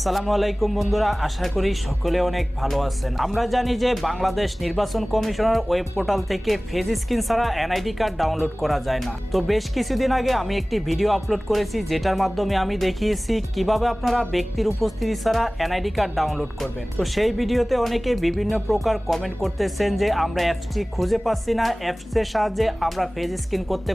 আসসালামু আলাইকুম বন্ধুরা, আশা করি সকলে অনেক ভালো আছেন। আমরা জানি যে বাংলাদেশ নির্বাচন কমিশনার ওয়েব পোর্টাল থেকে ফেজ স্ক্রিন ছাড়া এনআইডি কার্ড ডাউনলোড করা যায় না। তো বেশ কিছুদিন আগে আমি একটি ভিডিও আপলোড করেছি, যেটার মাধ্যমে আমি দেখিয়েছি কীভাবে আপনারা ব্যক্তির উপস্থিতি ছাড়া এনআইডি কার্ড ডাউনলোড করবেন। তো সেই ভিডিওতে অনেকে বিভিন্ন প্রকার কমেন্ট করতেছেন যে, আমরা অ্যাপসটি খুঁজে পাচ্ছি না, অ্যাপসের সাহায্যে আমরা ফেজ স্ক্রিন করতে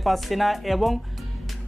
পারছি না এবং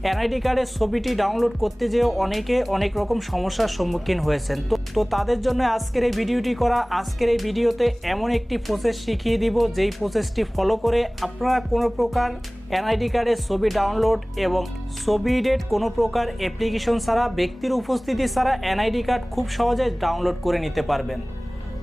এনআইডি কার্ডের ছবিটি ডাউনলোড করতে যেয়ে অনেকে অনেক রকম সমস্যার সম্মুখীন হয়েছেন। তো তো তাদের জন্য আজকের এই ভিডিওটি করা, আজকের এই ভিডিওতে এমন একটি প্রসেস শিখিয়ে দিব, যেই প্রসেসটি ফলো করে আপনারা কোনো প্রকার এনআইডি কার্ডের ছবি ডাউনলোড এবং ছবি ডেট কোনো প্রকার অ্যাপ্লিকেশন ছাড়া, ব্যক্তির উপস্থিতি ছাড়া এনআইডি কার্ড খুব সহজে ডাউনলোড করে নিতে পারবেন।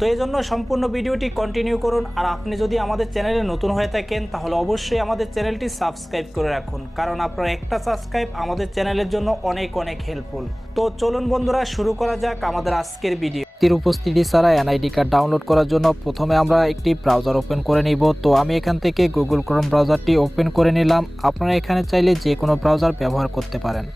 তো এই জন্য সম্পূর্ণ ভিডিওটি কন্টিনিউ করুন। আর আপনি যদি আমাদের চ্যানেলে নতুন হয়ে থাকেন, তাহলে অবশ্যই আমাদের চ্যানেলটি সাবস্ক্রাইব করে রাখুন। কারণ আপনার একটা সাবস্ক্রাইব আমাদের চ্যানেলের জন্য অনেক অনেক হেল্পফুল তো চলুন বন্ধুরা, শুরু করা যাক আমাদের আজকের ভিডিও ব্যক্তির উপস্থিতি ছাড়া এনআইডি কার্ড ডাউনলোড করার জন্য প্রথমে আমরা একটি ব্রাউজার ওপেন করে নিব। তো আমি এখান থেকে গুগল ক্রোম ব্রাউজারটি ওপেন করে নিলাম। আপনারা এখানে চাইলে যে কোনো ব্রাউজার ব্যবহার করতে পারেন।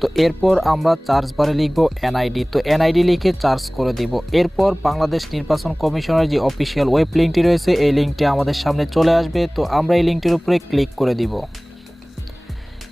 তো এরপর আমরা চার্জ বারে লিখব এনআইডি তো এনআইডি লিখে চার্জ করে দিব। এরপর বাংলাদেশ নির্বাচন কমিশনের যে অফিসিয়াল ওয়েব লিঙ্কটি রয়েছে, এই লিঙ্কটি আমাদের সামনে চলে আসবে। তো আমরা এই লিঙ্কটির উপরে ক্লিক করে দিব।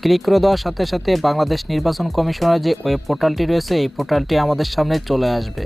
ক্লিক করে দেওয়ার সাথে সাথে বাংলাদেশ নির্বাচন কমিশনের যে ওয়েব পোর্টালটি রয়েছে, এই পোর্টালটি আমাদের সামনে চলে আসবে।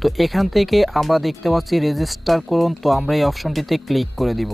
তো এখান থেকে আমরা দেখতে পাচ্ছি রেজিস্টার করুন, তো আমরা এই অপশনটিতে ক্লিক করে দিব।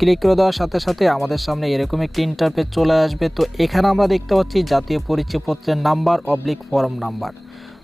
ক্লিক করে দেওয়ার সাথে সাথে আমাদের সামনে এরকম একটি ইন্টারপেজ চলে আসবে। তো এখানে আমরা দেখতে পাচ্ছি জাতীয় পরিচয়পত্রের নাম্বার অবলিক ফর্ম নাম্বার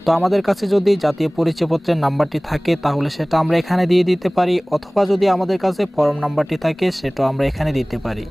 তো আমাদের কাছে যদি জাতীয় পরিচয়পত্রের নাম্বারটি থাকে, তাহলে সেটা আমরা এখানে দিয়ে দিতে পারি। অথবা যদি আমাদের কাছে ফর্ম নাম্বারটি থাকে সেটা আমরা এখানে দিতে পারি।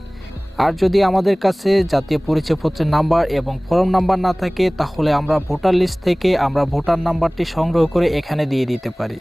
আর যদি আমাদের কাছে জাতীয় পরিচয়পত্রের নাম্বার এবং ফর্ম নাম্বার না থাকে, তাহলে আমরা ভোটার লিস্ট থেকে আমরা ভোটার নাম্বারটি সংগ্রহ করে এখানে দিয়ে দিতে পারি।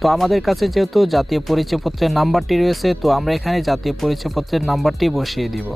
তো আমাদের কাছে যেহেতু জাতীয় পরিচয়পত্রের নাম্বারটি রয়েছে, তো আমরা এখানে জাতীয় পরিচয়পত্রের নাম্বারটি বসিয়ে দিব।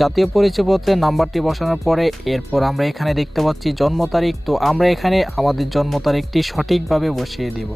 জাতীয় পরিচয়পত্রের নাম্বারটি বসানোর পরে এরপর আমরা এখানে দেখতে পাচ্ছি জন্ম তারিখ, তো আমরা এখানে আমাদের জন্ম তারিখটি সঠিকভাবে বসিয়ে দিব।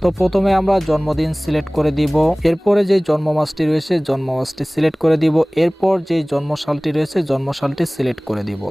তো প্রথমে আমরা জন্মদিন সিলেক্ট করে দিব, এরপরে যে জন্ম মাসটি রয়েছে জন্ম মাসটি সিলেক্ট করে দিব, এরপর যে জন্মসালটি রয়েছে জন্মসালটি সিলেক্ট করে দিব।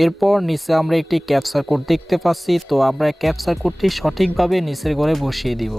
এরপর নিচে আমরা একটি ক্যাপচার কোড দেখতে পাচ্ছি, তো আমরা ক্যাপচার কোডটি সঠিকভাবে নিচের ঘরে বসিয়ে দিব।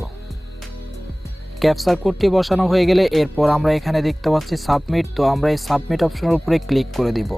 ক্যাপচার কোডটি বসানো হয়ে গেলে এরপর আমরা এখানে দেখতে পাচ্ছি সাবমিট, তো আমরা এই সাবমিট অপশনের উপরে ক্লিক করে দিব।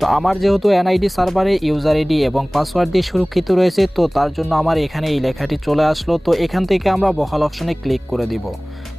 তো আমার যেহেতু এনআইডি সার্ভারে ইউজার আইডি এবং পাসওয়ার্ড দিয়ে সুরক্ষিত রয়েছে, তো তার জন্য আমার এখানে এই লেখাটি চলে আসলো, তো এখান থেকে আমরা বহাল অপশনে ক্লিক করে দিব।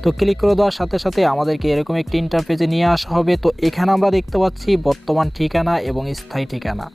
তো ক্লিক করে দেওয়ার সাথে সাথে আমাদেরকে এরকম একটি ইন্টারফেসে নিয়ে আসা হবে। তো এখানে আমরা দেখতে পাচ্ছি বর্তমান ঠিকানা এবং স্থায়ী ঠিকানা।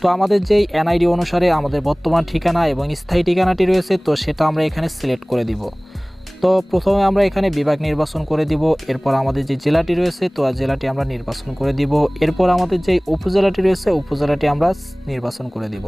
তো আমাদের যেই এনআইডি অনুসারে আমাদের বর্তমান ঠিকানা এবং স্থায়ী ঠিকানাটি রয়েছে, তো সেটা আমরা এখানে সিলেক্ট করে দিব। তো প্রথমে আমরা এখানে বিভাগ নির্বাচন করে দিব, এরপর আমাদের যে জেলাটি রয়েছে, তো জেলাটি আমরা নির্বাচন করে দিব। এরপর আমাদের যে উপজেলাটি রয়েছে, উপজেলাটি আমরা নির্বাচন করে দিব।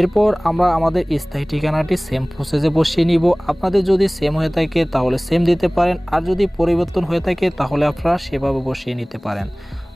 এরপর আমরা আমাদের স্থায়ী ঠিকানাটি সেম প্রসেসে বসিয়ে নিব। আপনাদের যদি সেম হয়ে থাকে তাহলে সেম দিতে পারেন, আর যদি পরিবর্তন হয়ে থাকে তাহলে আপনারা সেভাবে বসিয়ে নিতে পারেন।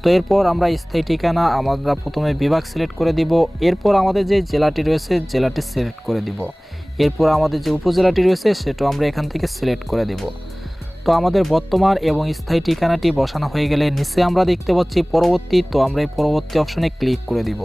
তো এরপর আমরা স্থায়ী ঠিকানা আমরা প্রথমে বিভাগ সিলেক্ট করে দিব। এরপর আমাদের যে জেলাটি রয়েছে, জেলাটি সিলেক্ট করে দিব। এরপর আমাদের যে উপজেলাটি রয়েছে, সেটাও আমরা এখান থেকে সিলেক্ট করে দেব। তো আমাদের বর্তমান এবং স্থায়ী ঠিকানাটি বসানো হয়ে গেলে নিচে আমরা দেখতে পাচ্ছি পরবর্তী, তো আমরা এই পরবর্তী অপশনে ক্লিক করে দিব।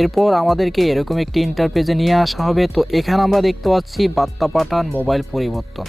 এরপর আমাদেরকে এরকম একটি ইন্টারপেজে নিয়ে আসা হবে। তো এখানে আমরা দেখতে পাচ্ছি বার্তা পাঠান মোবাইল পরিবর্তন।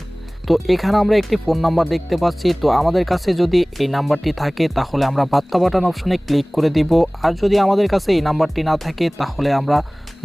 তো এখানে আমরা একটি ফোন নাম্বার দেখতে পাচ্ছি। তো আমাদের কাছে যদি এই নাম্বারটি থাকে, তাহলে আমরা বার্তা পাঠান অপশনে ক্লিক করে দিব। আর যদি আমাদের কাছে এই নাম্বারটি না থাকে, তাহলে আমরা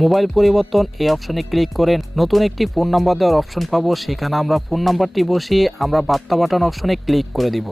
মোবাইল পরিবর্তন এই অপশনে ক্লিক করে নতুন একটি ফোন নাম্বার দেওয়ার অপশন পাবো। সেখানে আমরা ফোন নাম্বারটি বসিয়ে আমরা বার্তা বাটন অপশনে ক্লিক করে দিব।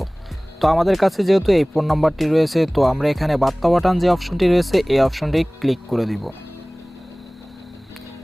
তো আমাদের কাছে যেহেতু এই ফোন নাম্বারটি রয়েছে, তো আমরা এখানে বার্তা বাটন যে অপশনটি রয়েছে, এই অপশনটি ক্লিক করে দিব।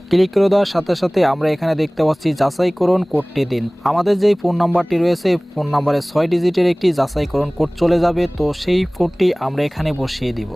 ক্লিক করে দেওয়ার সাথে সাথে আমরা এখানে দেখতে পাচ্ছি, যাচাইকরণ কোডটি দিন। আমাদের যেই ফোন নাম্বারটি রয়েছে ফোন নাম্বারে ছয় ডিজিটের একটি যাচাইকরণ কোড চলে যাবে, তো সেই কোডটি আমরা এখানে বসিয়ে দিব।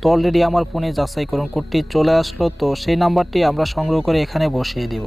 তো অলরেডি আমার ফোনে যাচাইকরণ কোডটি চলে আসলো, তো সেই নাম্বারটি আমরা সংগ্রহ করে এখানে বসিয়ে দিব।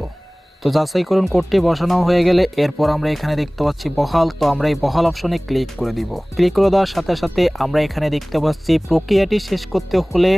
তো যাচাইকরণ কোডটি বসানো হয়ে গেলে এরপর আমরা এখানে দেখতে পাচ্ছি বহাল, তো আমরা এই বহাল অপশনে ক্লিক করে দিব। ক্লিক করে দেওয়ার সাথে সাথে আমরা এখানে দেখতে পাচ্ছি প্রক্রিয়াটি শেষ করতে হলে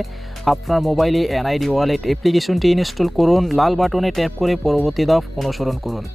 আপনার মোবাইলে এনআইডি ওয়ালেট অ্যাপ্লিকেশনটি ইনস্টল করুন, লাল বাটনে ট্যাপ করে পরবর্তী ধাপ অনুসরণ করুন।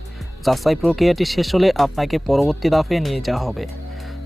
যাচাই প্রক্রিয়াটি শেষ হলে আপনাকে পরবর্তী ধাপে নিয়ে যাওয়া হবে।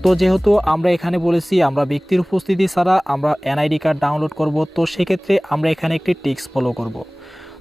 তো যেহেতু আমরা এখানে বলেছি আমরা ব্যক্তির উপস্থিতি ছাড়া আমরা এনআইডি কার্ড ডাউনলোড করব, তো সেক্ষেত্রে আমরা এখানে একটি টিক্স ফলো করব।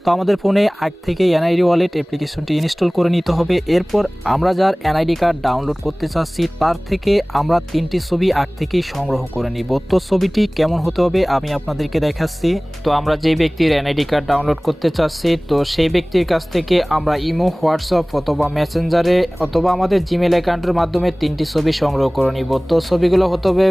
তো আমাদের ফোনে আগ থেকে এনআইডি ওয়ালেট অ্যাপ্লিকেশনটি ইনস্টল করে নিতে হবে। এরপর আমরা যার এনআইডি কার্ড ডাউনলোড করতে চাচ্ছি, তার থেকে আমরা তিনটি ছবি আগ থেকেই সংগ্রহ করে নিব। তো ছবিটি কেমন হতে হবে আমি আপনাদেরকে দেখাচ্ছি। তো আমরা যেই ব্যক্তির এনআইডি কার্ড ডাউনলোড করতে চাচ্ছি, তো সেই ব্যক্তির কাছ থেকে আমরা ইমো, হোয়াটসঅ্যাপ অথবা মেসেঞ্জারে অথবা আমাদের জিমেল অ্যাকাউন্টের মাধ্যমে তিনটি ছবি সংগ্রহ করে নিব। তো ছবিগুলো হতে হবে,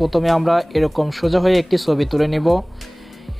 প্রথমে আমরা এরকম সোজা হয়ে একটি ছবি তুলে নিব।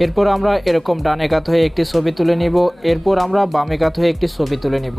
এরপর আমরা এরকম ডানে কাত হয়ে একটি ছবি তুলে নিব, এরপর আমরা বামে কাত হয়ে একটি ছবি তুলে নিব।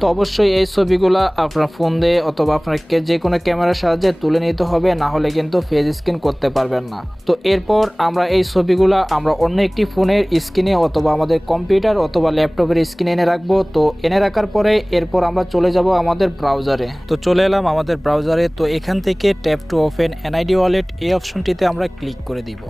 তো অবশ্যই এই ছবিগুলো আপনার ফোন দিয়ে অথবা আপনাকে যে কোনো ক্যামেরার সাহায্যে তুলে নিতে হবে, না হলে কিন্তু ফেজ স্ক্রিন করতে পারবেন না। তো এরপর আমরা এই ছবিগুলো আমরা অন্য একটি ফোনের স্ক্রিনে অথবা আমাদের কম্পিউটার অথবা ল্যাপটপের স্ক্রিনে এনে রাখব। তো এনে রাখার পরে এরপর আমরা চলে যাব আমাদের ব্রাউজারে। তো চলে এলাম আমাদের ব্রাউজারে। তো এখান থেকে tap to open NID wallet, এই অপশনটিতে আমরা ক্লিক করে দিব।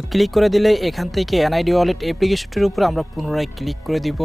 তো ক্লিক করে দিলে এখান থেকে এনআইডি ওয়ালেট অ্যাপ্লিকেশনটির উপর আমরা পুনরায় ক্লিক করে দিব।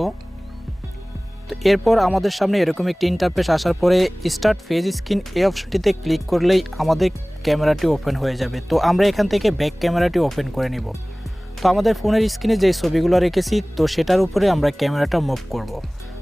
তো এরপর আমাদের সামনে এরকম একটি ইন্টারফেস আসার পরে স্টার্ট ফেজ স্ক্রিন এই অপশনটিতে ক্লিক করলেই আমাদের ক্যামেরাটি ওপেন হয়ে যাবে। তো আমরা এখান থেকে ব্যাক ক্যামেরাটি ওপেন করে নিব। তো আমাদের ফোনের স্ক্রিনে যেই ছবিগুলো রেখেছি, তো সেটার উপরে আমরা ক্যামেরাটা মুভ করব।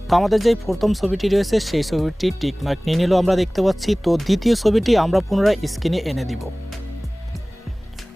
তো আমাদের যেই প্রথম ছবিটি রয়েছে, সেই ছবিটি টিকমার্ক নিয়ে নিলেও আমরা দেখতে পাচ্ছি। তো দ্বিতীয় ছবিটি আমরা পুনরায় স্ক্রিনে এনে দিব।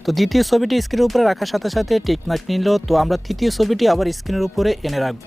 তো দ্বিতীয় ছবিটি স্ক্রিনের উপরে রাখার সাথে সাথে টিকমার্ক নিল। তো আমরা তৃতীয় ছবিটি আবার স্ক্রিনের উপরে এনে রাখব।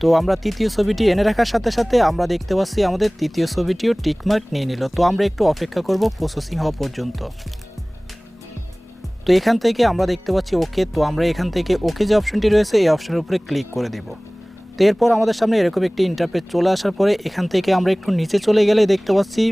তো আমরা তৃতীয় ছবিটি এনে রাখার সাথে সাথে আমরা দেখতে পাচ্ছি আমাদের তৃতীয় ছবিটিও টিকমার্ক নিয়ে নিল। তো আমরা একটু অপেক্ষা করব প্রসেসিং হওয়া পর্যন্ত। তো এখান থেকে আমরা দেখতে পাচ্ছি ওকে তো আমরা এখান থেকে ওকে যে অপশনটি রয়েছে, এই অপশনের উপরে ক্লিক করে দেব। তো এরপর আমাদের সামনে এরকম একটি ইন্টারপেজ চলে আসার পরে এখান থেকে আমরা একটু নিচে চলে গেলে দেখতে পাচ্ছি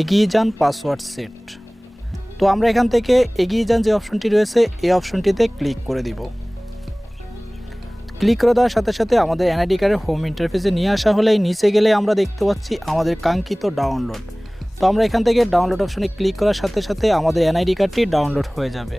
এগিয়ে যান পাসওয়ার্ড সেট তো আমরা এখান থেকে এগিয়ে যান যে অপশনটি রয়েছে, এই অপশনটিতে ক্লিক করে দিব। ক্লিক করে দেওয়ার সাথে সাথে আমাদের এনআইডি কার্ডের হোম ইন্টারফেসে নিয়ে আসা হলে নিচে গেলে আমরা দেখতে পাচ্ছি আমাদের কাঙ্ক্ষিত ডাউনলোড। তো আমরা এখান থেকে ডাউনলোড অপশনে ক্লিক করার সাথে সাথে আমাদের এনআইডি কার্ডটি ডাউনলোড হয়ে যাবে।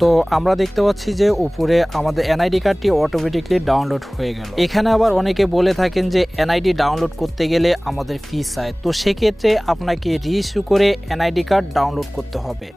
তো আমরা দেখতে পাচ্ছি যে উপরে আমাদের এনআইডি কার্ডটি অটোমেটিকলি ডাউনলোড হয়ে গেল। এখানে আবার অনেকে বলে থাকেন যে এনআইডি ডাউনলোড করতে গেলে আমাদের ফি চায় তো সেক্ষেত্রে আপনাকে রিইস্যু করে এনআইডি কার্ড ডাউনলোড করতে হবে।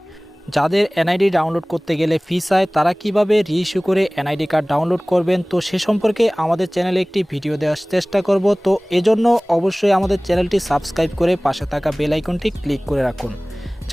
যাদের এনআইডি ডাউনলোড করতে গেলে ফি চায় তারা কীভাবে রিইস্যু করে এনআইডি কার্ড ডাউনলোড করবেন? তো সে সম্পর্কে আমাদের চ্যানেলে একটি ভিডিও দেওয়ার চেষ্টা করব। তো এজন্য অবশ্যই আমাদের চ্যানেলটি সাবস্ক্রাইব করে পাশে থাকা বেল আইকনটি ক্লিক করে রাখুন।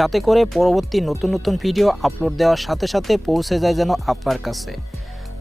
যাতে করে পরবর্তী নতুন নতুন ভিডিও আপলোড দেওয়ার সাথে সাথে পৌঁছে যায় যেন আপনার কাছে।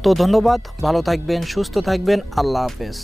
তো ধন্যবাদ, ভালো থাকবেন, সুস্থ থাকবেন, আল্লাহ হাফেজ।